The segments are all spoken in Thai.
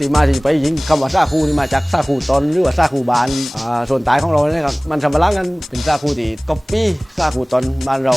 ที่มาที่ไปยิงคำว่าซาคูนี่มาจากซาคูตอนหรือว่าซาคูบานอ่าส่วนตายของเราเนี่ยครับมันทำมาล้างกันเป็นซาคูที่ก๊อปปี้ซาคูตอนบ้านเรา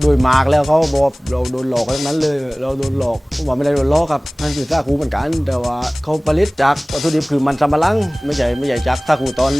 โดยมากแล้วเขาบอกว่าเราโดนหลอกทั้งนั้นเลย เราโดนหลอกผมว่าไม่ได้โดนหลอกครับนั่นคือซาคูเหมือนกัน แต่ว่าเขาผลิตจากวัตถุดิบคือมันสำปะหลังไม่ใช่ไม่ใช่จากซาคูตอน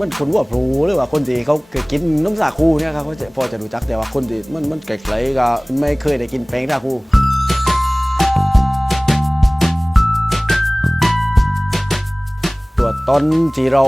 มันคนว่าพลูหรือว่าคนที่เขาเคยกินน้ำสาคูเนี่ยครับเขาจะพอจะรู้จักแต่ว่าคนที่มันมันไกลๆก็ไม่เคยได้กินแป้งสาคูตัวต้นที่เรา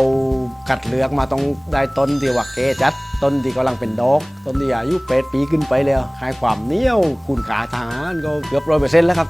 กัดเลือกมาต้องได้ต้นที่ว่าเกจัด ต้นที่กำลังเป็นดอก ต้นที่อายุแปดปีขึ้นไปแล้วให้ความเหนียวคุณขาทางอาหารก็เกือบร้อยเปอร์เซ็นต์แล้วครับ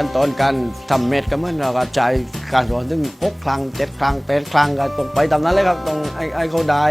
ขั้นตอนการทำเม็ดก็เหมือนเราก็ใช้การสอนถึงหกครั้งเจ็ดครั้งแปดครั้งก็ต้องไปตามนั้นเลยครับต้องไอ้ไอ้เขาได้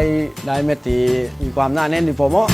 ได้เม็ดที่มีความน้าแน่นที่พอเหมาะ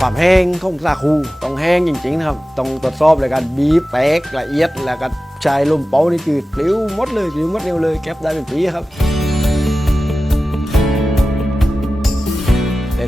ความแห้งของสาคูต้องแห้งจริงๆนะครับต้องตรวจสอบเลยการบีบแป๊กละเอียดแล้วก็ใช้ลมเป่านี่คือปลิวหมดเลยปลิวหมดเร็วเลยเก็บได้เป็นปีครับ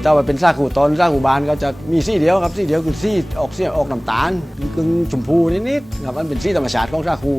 ถ้าว่าเป็นซาคูตอนซาคูบานก็จะมีสี่เดียวครับสี่เดียวคือสี่ออกเสียออกน้ำตาลกึ่งชมพูนิดๆครับมันเป็นสี่ธรรมชาติของซาคู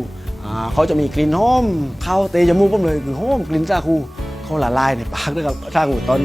เขาจะมีกลิ่นหอมเข้าเตะจมูกผมเลยคือหอมกลิ่นซาคูเขาละลายในปากด้วยครับซาคูตอน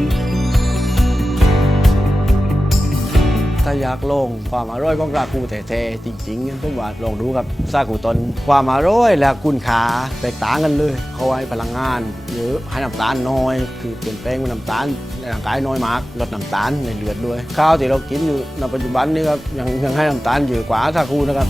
อยากลองความอร่อยของซาคูแท้ๆจริงๆผมว่าลองดูครับซาคูตอนความอร่อยและคุณค่าแตกต่างกันเลยเขาให้พลังงานเยอะให้น้ำตาลน้อย คือเปลี่ยนแปลงเป็นน้ำตาลในร่างกายน้อยมากลดน้ำตาลในเลือดด้วย ข้าวที่เรากินอยู่ในปัจจุบันนี่ครับยังยังให้น้ำตาลเยอะกว่าซาคูนะครับ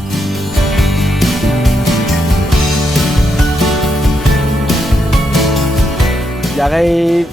อยากให้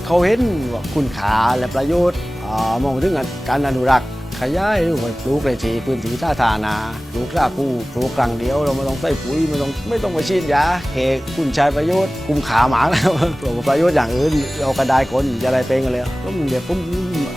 เขาเห็นว่าคุณค่าและประโยชน์อมองถึงการอนุรักษ์ ขยายยูว่าปลูกในที่พื้นที่ท่าทานาปลูกซาคูปลูกกลางเดียว เราไม่ต้องใส่ปุ๋ยไม่ต้องไม่ต้องไปฉีดยาเหตุคุณใช้ประโยชน์คุ้มขาหมาแล้วปลูกประโยชน์อย่างอื่นเรากระไดคนอะไรเป็นกันเลยก็มันเดี๋ยวผม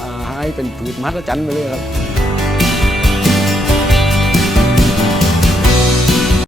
อ่าให้เป็นผืนมหัศจรรย์ไปเลยครับ